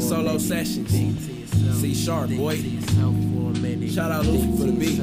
Solo sessions. C sharp, boy. Shout out Luffy for the beat.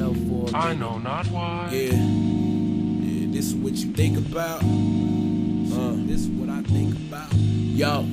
I know not why. Yeah. Yeah, this is what you think about. Uh, this is what I think about. Yo.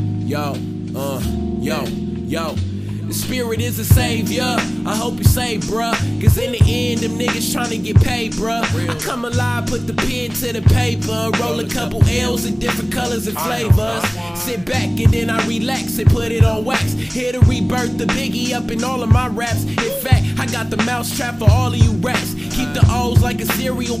Yo. Uh, yo. Yo. The spirit is a savior. I hope you say, bruh. Cause in the end, them niggas tryna get paid, bruh. I come alive, put the pen to the paper. Roll a couple L's in different colors and flavors. Sit back and then I relax and put it on wax. Here to rebirth the biggie up in all of my raps. In fact, I got the mouse trap for all of you rats. Keep the O's like a cereal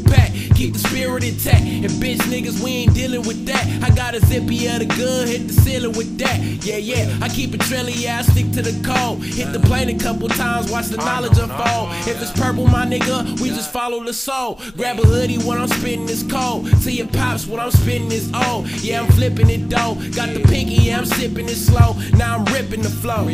pack. Keep the spirit intact. And bitch niggas, we ain't dealing with that. I got a zippy of the gun, hit the ceiling with that. Yeah, yeah, I keep it trilly, yeah, I stick to the code. Hit the plane a couple times, watch the knowledge unfold. If it's purple, my nigga, we just follow the soul. Grab a hoodie when I'm spitting this cold. To your pops when I'm spitting this old. Yeah, I'm flipping it though. Got the pinky, yeah, I'm sipping it slow. Now I'm ripping the flow.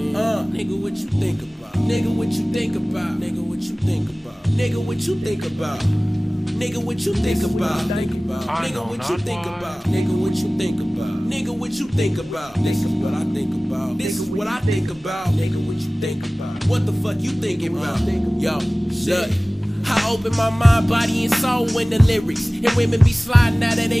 Uh, nigga, what you think about? Nigga, what you think about? Nigga, what you think about? Nigga, what you think about? Nigga, what you think about? Think about. Nigga, what you think about? Nigga, what you think about? Nigga, what you think about? This is what I think about. This is what I think about. Nigga, what you think about? What the fuck you thinking about? Yo, look. I open my mind, body, and soul when the lyrics. And women be sliding out of their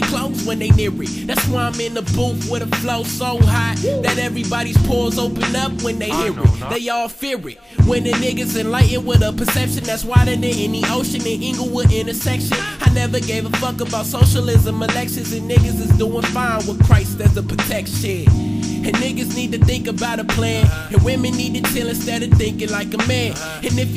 clothes when they near it. That's why I'm in the booth with a flow so hot that everybody's pores open up when they hear it. They all fear it. When the niggas enlightened with a perception that's wider than any ocean in Inglewood intersection. I never gave a fuck about socialism, elections, and niggas is doing fine with Christ as a protection. And niggas need to think about a plan. And women need to chill instead of thinking like a man. And if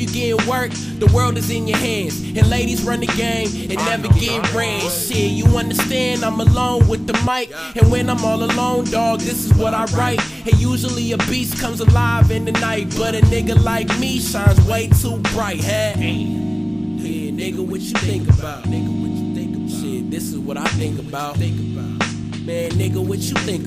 you get work, the world is in your hands. And ladies run the game and never get ran. Shit, you understand? I'm alone with the mic. And when I'm all alone, dog, this is what I write. And usually a beast comes alive in the night. But a nigga like me shines way too bright, huh? Yeah, nigga, what you think about? Nigga, what you think about? Shit, this is what I think about. Think about. Man, nigga, what you think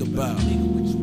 about? Nigga, what you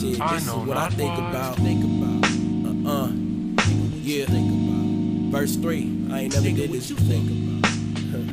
Shit, I this is what I think why. about. Think about. Uh uh. Yeah. Think about. Verse three. I ain't never did this. You think about?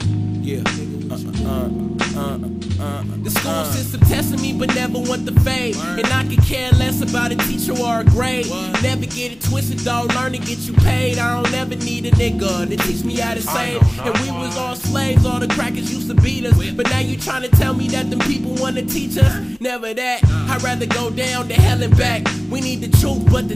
yeah. Uh uh uh uh. Uh, the school system testing me, but never want the fade. And I could care less about a teacher or a grade. Never get it twisted, dog. Learn to get you paid. I don't ever need a nigga to teach me how to save. And we was all slaves, all the crackers used to beat us. But now you trying to tell me that them people wanna teach us? Never that. I'd rather go down to hell and back. We need the truth, but the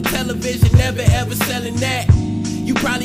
television never ever selling that.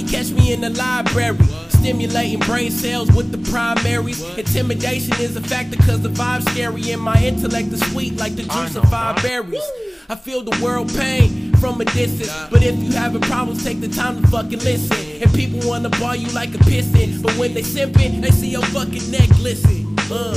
Catch me in the library, stimulating brain cells with the primaries. Intimidation is a factor cause the vibe's scary and my intellect is sweet like the juice of five berries. I feel the world pain from a distance, but if you having problems, take the time to fucking listen. And people wanna bar you like a piston, but when they simping, they see your fucking neck glisten. Uh.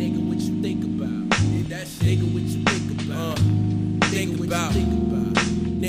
Nigga, what you think about? Nigga, what you think about? think about?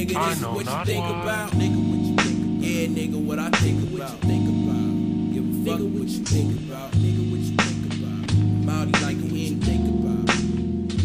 Nigga, what you think about? Nigga, I this is know what you not think why. about. Nigga, what you think about? Yeah, nigga, what I think about. What you think about? Give a fuck what you think about. Nigga, what you think about? Mouty like a hen think about.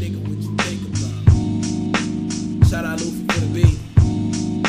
Nigga, what you think about? Shout out Luffy for the beat.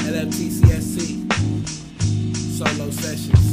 LFTCST. Solo sessions.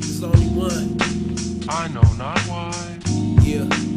There's only one. I know not why. Yeah.